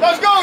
Let's go!